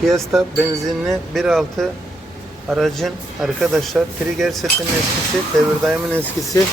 Fiesta benzinli 1.6 aracın arkadaşlar trigger setinin eskisi, devir dayımın eskisi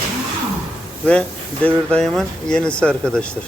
ve devir dayımın yenisi arkadaşlar.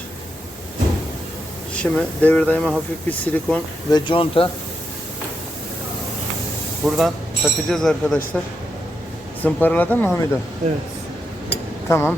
Şimdi devir dayıma hafif bir silikon ve conta buradan takacağız arkadaşlar. Zımparaladın mı Hamido? Evet. Tamam.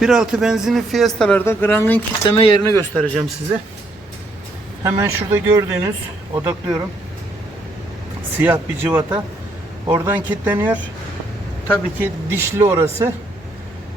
1.6 benzinli Fiesta'larda Grang'ın kitleme yerini göstereceğim size. Hemen şurada gördüğünüz odaklıyorum. Siyah bir civata. Oradan kilitleniyor. Tabii ki dişli orası.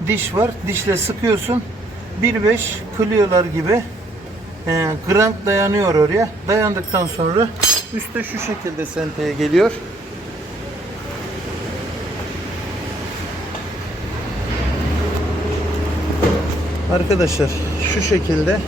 Diş var. Dişle sıkıyorsun. 1.5 Clio'lar gibi e, Grand dayanıyor oraya. Dayandıktan sonra üstte şu şekilde senteye geliyor. Arkadaşlar şu şekilde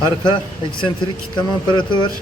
arka eksentrik kitleme aparatı var.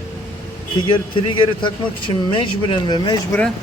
Trigger, trigger'i takmak için mecburen ve mecburen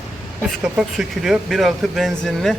üst kapak sökülüyor. 1.6 benzinli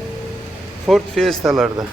Ford Fiesta'larda.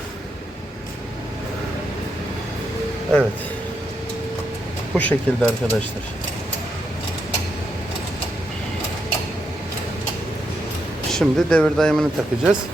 Evet. Bu şekilde arkadaşlar. Şimdi devir dayımını takacağız.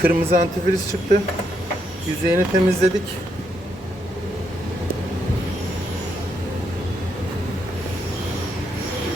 Kırmızı antifriz çıktı. Yüzeyini temizledik.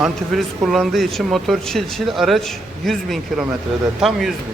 Antifriz kullandığı için motor çil çil araç 100 bin kilometrede. Tam 100 bin.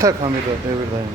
Tak Hamido devir dayımı.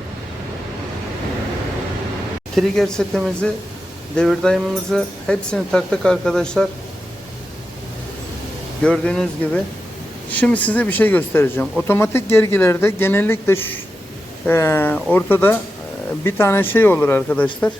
Trigger setimizi, devir dayımımızı hepsini taktık arkadaşlar. Gördüğünüz gibi. Şimdi size bir şey göstereceğim. Otomatik gergilerde genellikle şu, e, ortada bir tane şey olur arkadaşlar.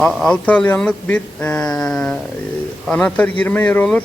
Altı alyanlık bir e, anahtar girme yeri olur.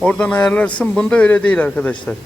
Oradan ayarlarsın. Bunda öyle değil arkadaşlar.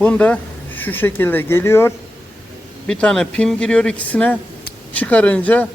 Bunda şu şekilde geliyor. Bir tane pim giriyor ikisine. Çıkarınca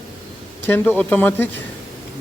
kendi otomatik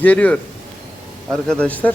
geriyor. Arkadaşlar.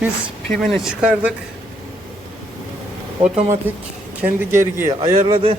Biz pimini çıkardık. Otomatik kendi gergiyi ayarladı.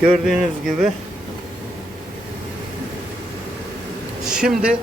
Gördüğünüz gibi. Şimdi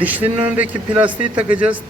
dişlinin önündeki plastiği takacağız.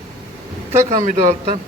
Tak Hamido alttan.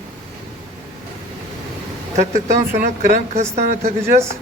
Taktıktan sonra krank kastağını takacağız.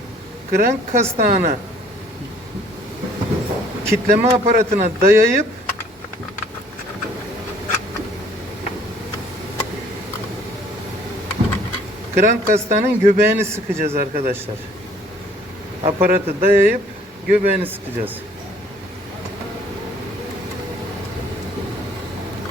Krank kastağını kitleme aparatına dayayıp krank kastağının göbeğini sıkacağız arkadaşlar. Aparatı dayayıp göbeğini sıkacağız.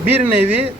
Bir nevi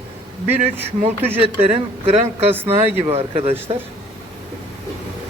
1.3 multijetlerin krank kasnağı gibi arkadaşlar.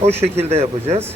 O şekilde yapacağız.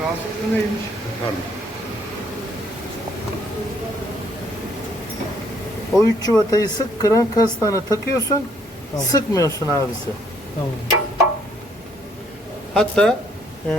Rahatsızlığı neymiş? O 3 çuvatayı sık, krank kastağına takıyorsun. Tamam. Sıkmıyorsun abisi. Tamam. Hatta eee,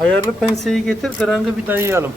ayarlı penseyi getir, krangı bir dayayalım.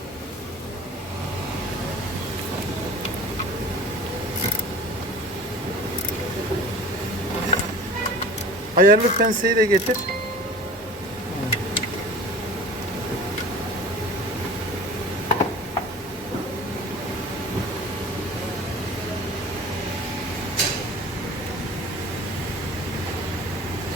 Ayarlı penseyi de getir.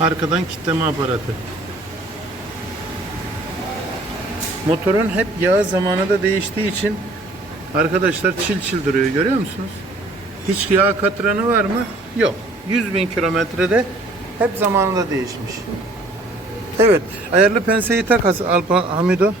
Arkadan kitleme aparatı. Motorun hep yağ zamanı da değiştiği için arkadaşlar çil çil duruyor görüyor musunuz? Hiç yağ katranı var mı? Yok. 100 bin kilometrede hep zamanında değişmiş. Evet. Ayarlı penseyi tak Alpa Hamido.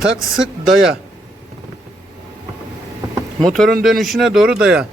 Tak sık daya. Motorun dönüşüne doğru daya.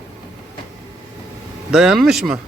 Dayanmış mı?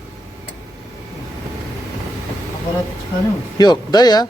Aparat çıkarıyor mu? Yok daya.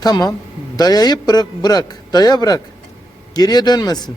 Tamam. Dayayıp bırak bırak. Daya bırak. Geriye dönmesin.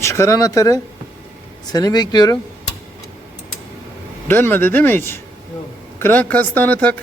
Çıkar anahtarı. Seni bekliyorum. Dönmedi değil mi hiç? Yok. Krank kastağını tak.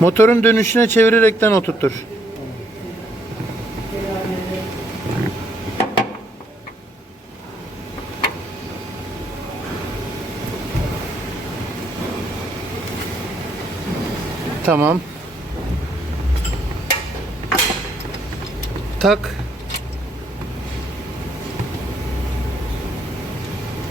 Motorun dönüşüne çevirerekten oturtur. Tamam. Tak.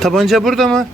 Tabanca burada mı?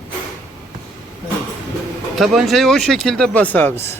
Tabancayı o şekilde bas abisi.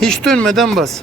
Hiç dönmeden bas.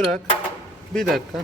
Bırak. Bir dakika.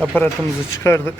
Aparatımızı çıkardık.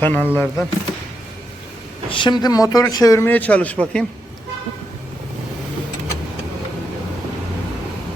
Kanallardan. Şimdi motoru çevirmeye çalış bakayım.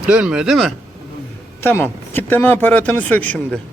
Dönmüyor değil mi? Tamam. Kitleme aparatını sök şimdi.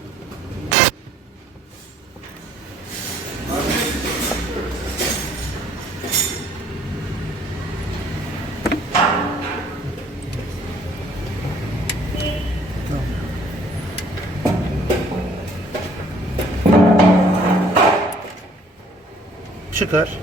Çıkar.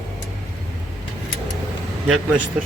Yaklaştır.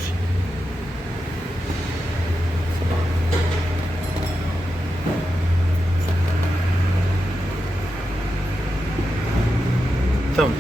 Tamam.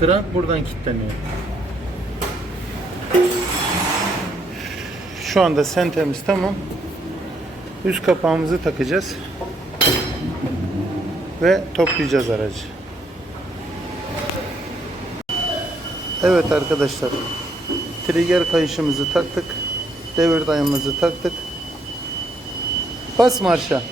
Krank buradan kilitleniyor. Şu anda sentemiz tamam. Üst kapağımızı takacağız ve toplayacağız aracı. Evet arkadaşlar. Trigger kayışımızı taktık. Devir dayımızı taktık. Bas marşa.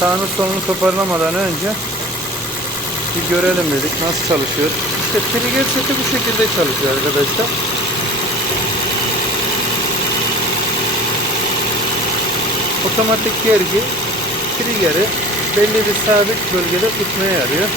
Sağını solunu toparlamadan önce bir görelim dedik nasıl çalışıyor. İşte trigger seti bu şekilde çalışıyor arkadaşlar. Otomatik gergi trigger'i belli bir sabit bölgede tutmaya yarıyor.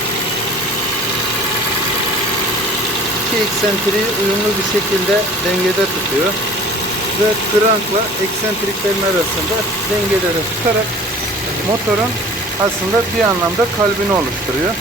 İki eksentriği uyumlu bir şekilde dengede tutuyor. Ve krankla eksentriklerin arasında dengede de tutarak motorun aslında bir anlamda kalbini oluşturuyor.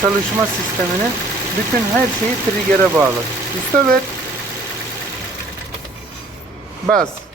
Çalışma sisteminin bütün her şeyi trigger'e bağlı. Üste ver. Bas.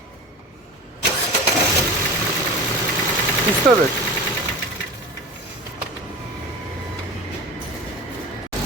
Ver.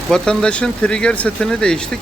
Vatandaşın trigger setini değiştik.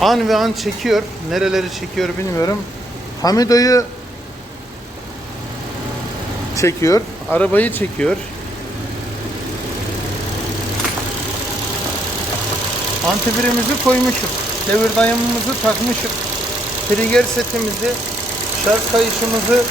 An ve an çekiyor. Nereleri çekiyor bilmiyorum. Hamido'yu çekiyor. Arabayı çekiyor. Antivirimizi koymuşuz. Devir dayımımızı takmışız. Trigger setimizi, şarj kayışımızı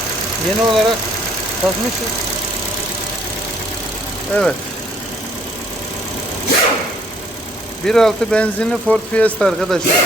yeni olarak takmışız. Evet. 1.6 benzinli Ford Fiesta arkadaşlar.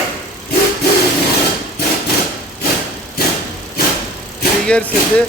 Trigger seti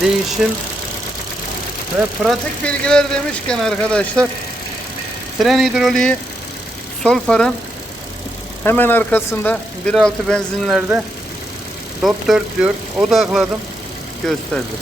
değişim ve pratik bilgiler demişken arkadaşlar fren hidroliği sol farın hemen arkasında 1.6 benzinlerde dot 4 diyor odakladım gösterdi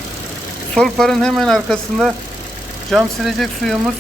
sol farın hemen arkasında cam silecek suyumuz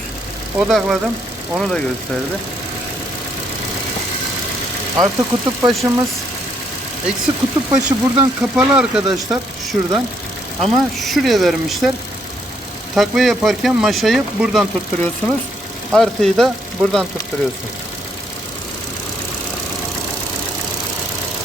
odakladım onu da gösterdi Artı kutup başımız. Eksi kutup başı buradan kapalı arkadaşlar. Şuradan. Ama şuraya vermişler. Takviye yaparken maşayı buradan tutturuyorsunuz. Artıyı da buradan tutturuyorsunuz.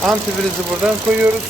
Antifrizi buradan koyuyoruz.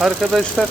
Arkadaşlar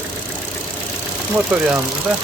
motor yağımızı da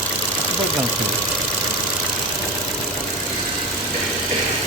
buradan.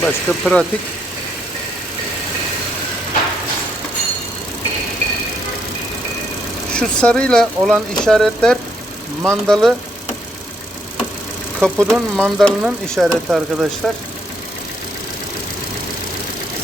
Başka pratik Şu sarıyla olan işaretler mandalı kapudun mandalının işareti arkadaşlar.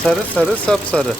Sarı sarı sapsarı.